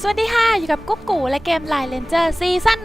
สวัสดีค่ะ อยู่กับกุ๊กกูและเกมไลน์เลนเจอร์ซีซั่น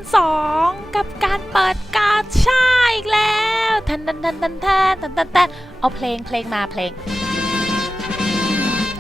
2 กับการเปิดกาชาอีกแล้วทันทันทันทันทันทันทันทันเอาเพลงเพลงมาเพลง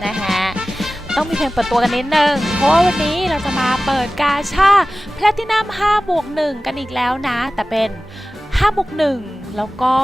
นะฮะต้องมีเพลงเปิดตัวกันนิดนึง เพราะว่าวันนี้เราจะมาเปิดกาชาแพลตินัม5บวก1กันอีกแล้วนะ แต่เป็น5บวก1แล้วก็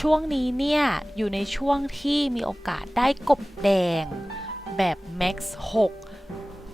ช่วงนี้เนี่ย อยู่ในช่วงที่มีโอกาสได้กบแดงแบบ Max 6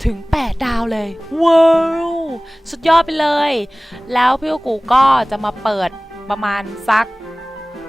ถึง 8 ดาวเลยว้าวสุดยอดไปเลย แล้วพี่กูก็จะมาเปิดประมาณสัก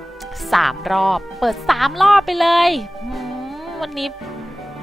3 รอบ เปิด 3 รอบไปเลยอืมวันนี้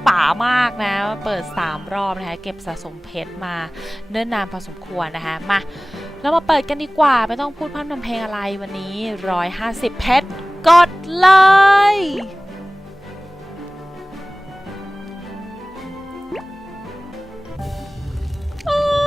ป่ามากนะ เปิด 3 รอบนะคะ เก็บสะสมเพชรมาเนิ่นนานพอสมควรนะคะ มาเรามาเปิดกันดีกว่า ไม่ต้องพูดพร่ำทำเพลงอะไรวันนี้ 150 เพชรกดเลย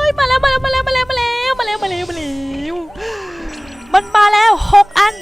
ยมาแล้วมาแล้วมาแล้วมาแล้วมาแล้วมาแล้วมาแล้วมาแล้วมันมาแล้วหกอัน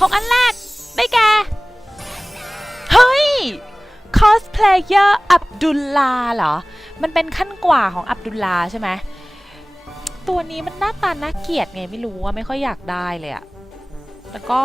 หกอันแรกได้แก่เฮ้ยคอสเพลเยอร์อับดุลลาเหรอ มันเป็นขั้นกว่าของอับดุลลาใช่ไหมตัวนี้มันหน้าตาน่าเกลียดไงไม่รู้ว่าไม่ค่อยอยากได้เลยอะแล้วก็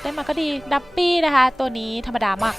ได้มาก็ดีดับปี้นะคะ ตัวนี้ธรรมดามาก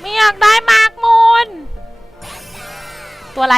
ไม่อยากได้มากมูลตัวอะไร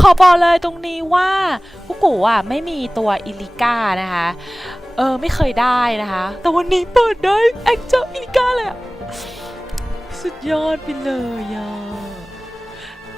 ขอบอกเลยตรงนี้ว่ากุกูอะไม่มีตัวอิลิก้านะคะ เออไม่เคยได้นะคะ แต่วันนี้เปิดได้แองเจลอิลิก้าเลยอะสุดยอดไปเลยอะ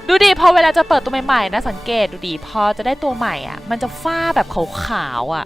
ดูดิพอเวลาจะเปิดตัวใหม่ๆนะสังเกตดูดิพอจะได้ตัวใหม่อะ มันจะฝ้าแบบขาวๆอะ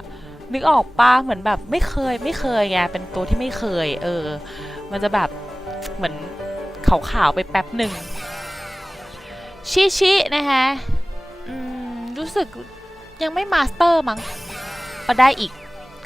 นึกออกปะเหมือนแบบไม่เคยไม่เคยไงเป็นตัวที่ไม่เคย เออ มันจะแบบเหมือนขาวๆไปแป๊บหนึ่งชิชินะคะ รู้สึกยังไม่มาสเตอร์มั้งก็ได้อีก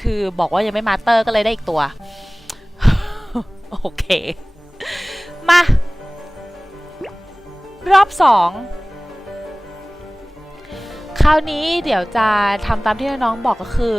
คือบอกว่ายังไม่มาสเตอร์ก็เลยได้อีกตัว โอเค มา รอบสองคราวนี้เดี๋ยวจะทำตามที่น้องบอกก็คือ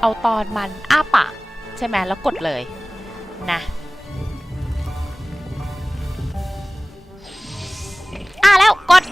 เอาตอนมันอ้าปากใช่ไหมแล้วกดเลยนะอะแล้วกด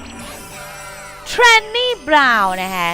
t r a n n y Brown นะคะ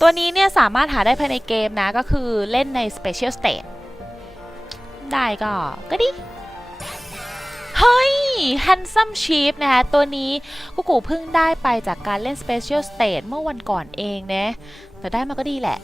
ตัวนี้เนี่ยสามารถหาได้ภายในเกมนะ ก็คือเล่นใน Special State ได้ก็ก็ดี เฮ้ย Handsome Chief นะคะ ตัวนี้กูกูเพิ่งได้ไปจากการเล่น Special State เมื่อวันก่อนเองนะ แต่ได้มาก็ดีแหละ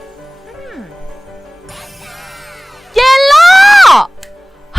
เยลโล่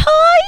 เฮ้ย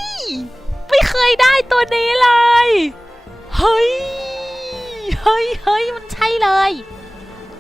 ไม่เคยได้ตัวนี้เลย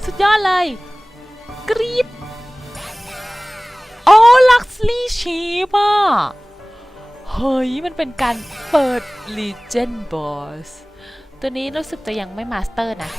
สุดยอดเลย กรีดโอ้ลักซ์ลี่ชีปอะ เฮ้ย มันเป็นการเปิด Legend Boss ตัวนี้รู้สึกจะยังไม่มาสเตอร์นะ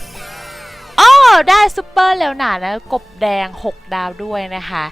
อ๋อได้ซูเปอร์แล้วหนานะกบแดง 6 ดาวด้วยนะคะ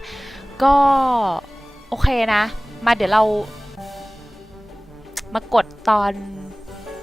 ก็ โอเคนะ มาเดี๋ยวเรา มากดตอน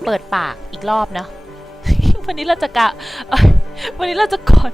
เปิดปากอีกรอบเนาะ วันนี้เราจะกะ วันนี้เราจะกด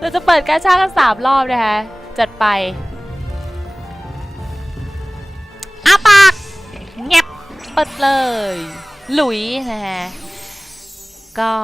เราจะเปิดการชากันสามรอบนะคะ จัดไปอาปากเงียบเปิดเลย หลุยนะฮะ ก็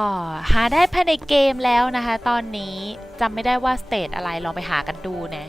หาได้ภายในเกมแล้วนะคะ ตอนนี้จำไม่ได้ว่าสเตจอะไร ลองไปหากันดูนะ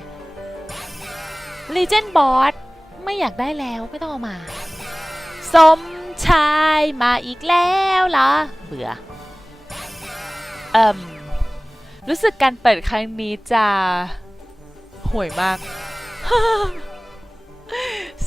Legend Boss ไม่อยากได้แล้วไม่ต้องเอามา สมชายมาอีกแล้วเหรอ เบื่อ เอ่มรู้สึกการเปิดครั้งนี้จะห่วยมาก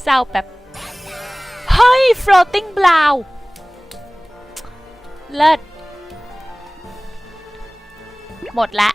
เศร้าแบบเฮ้ย floating brow เลิศ หมดละ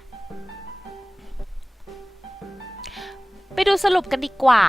ไปดูสรุปกันดีกว่า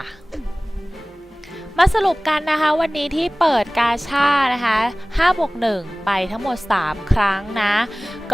มาสรุปกันนะคะวันนี้ที่เปิดกาชานะคะ5บวก1ไปทั้งหมด 3 ครั้งนะ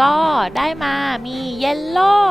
ก็ได้มามี Yellow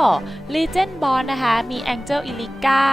Legend b o n นะคะ มี Angel i l i g a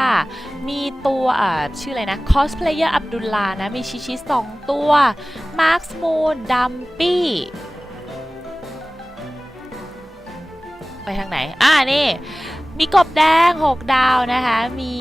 มีตัวเอ่อชื่ออะไรนะ Cosplayer อับดุลลานะ มีชิชิ2ตัว Marks Moon Dumpy ไปทางไหน อ่านี่ มีกบแดง 6 ดาวนะคะ มี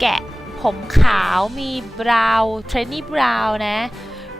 แกะ ผมขาวมีบราว์เทรนนี่บราวน์นะ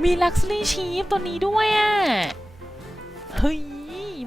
มีลักซ์ลี่ชีฟตัวนี้ด้วยอะ่ะเฮ้ย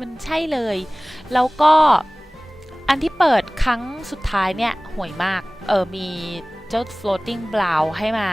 มันใช่เลย แล้วก็อันที่เปิดครั้งสุดท้ายเนี่ยห่วยมาก เออมีเจ้า floating brow ให้มา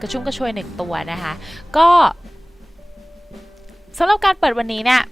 กระชุ่มกระชวยหนึ่งตัวนะคะ ก็สำหรับการเปิดวันนี้เนี่ย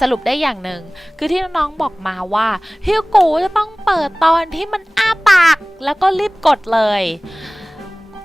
สรุปได้อย่างหนึ่ง คือที่น้องๆบอกมาว่าฮิวกูจะต้องเปิดตอนที่มันาก แล้วก็รีบกดเลย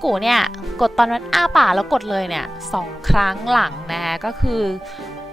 กูเนี่ยกดตอนมันอ้าปากแล้วกดเลยเนี่ยสองครั้งหลังนะคะก็คือ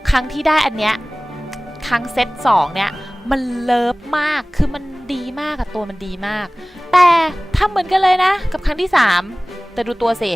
ครั้งที่ได้อันเนี้ยครั้งเซตสองเนี่ยมันเลิฟมากคือมันดีมากอะตัวมันดีมาก แต่ทำเหมือนกันเลยนะ กับครั้งที่สามแต่ดูตัวสิ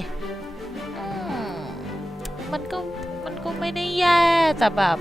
มันก็มันก็ไม่ได้แย่แต่แบบ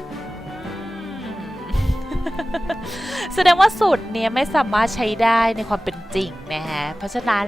แสดงว่าสูตรเนี้ยไม่สามารถใช้ได้ในความเป็น ริงนะฮะเพราะฉะนั้น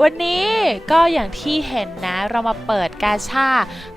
วันนี้ก็อย่างที่เห็นนะ เรามาเปิดกาชา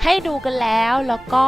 ให้ดูกันแล้วแล้วก็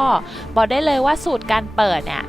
บอกได้เลยว่าสูตรการเปิดเนี่ย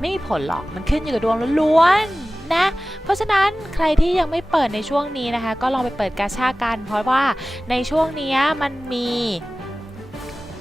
ไม่มีผลหรอกมันขึ้นอยู่กับดวงล้วนๆนะเพราะฉะนั้นใครที่ยังไม่เปิดในช่วงนี้นะคะ ก็ลองไปเปิดกาชากัน เพราะว่าในช่วงนี้มันมี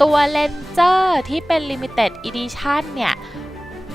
ตัวเลนเจอร์ที่เป็น Limited Edition เนี่ย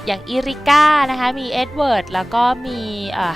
อย่างอิริก้านะคะมีเอ็ดเวิร์ดแล้วก็มี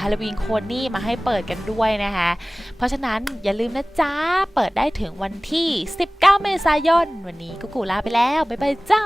ฮาโลวีนโคนี่มาให้เปิดกันด้วยนะคะเพราะฉะนั้นอย่าลืมนะจ๊ะ เปิดได้ถึงวันที่ 19 เมษายน วันนี้กูกูลาไปแล้ว บ๊ายบายจ้า